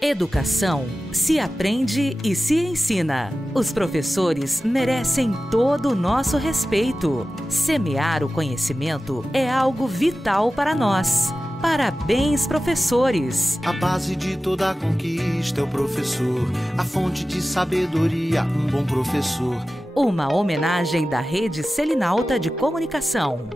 Educação se aprende e se ensina. Os professores merecem todo o nosso respeito. Semear o conhecimento é algo vital para nós. Parabéns, professores! A base de toda conquista é o professor, a fonte de sabedoria, um bom professor. Uma homenagem da Rede Selinalta de Comunicação.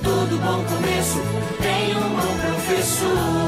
Todo bom começo tem um bom professor.